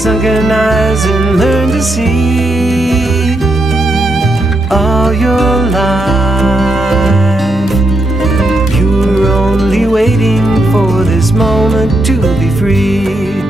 Sunken eyes and learn to see all your life. You were only waiting for this moment to be free.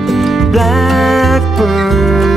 Blackbird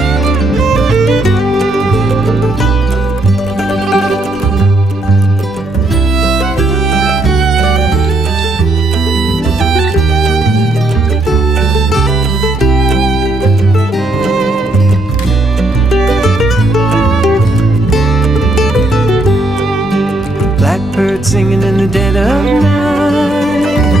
singing in the dead of night.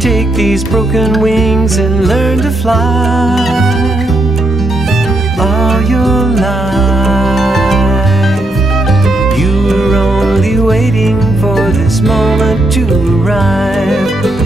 Take these broken wings and learn to fly all your life. You were only waiting for this moment to arrive.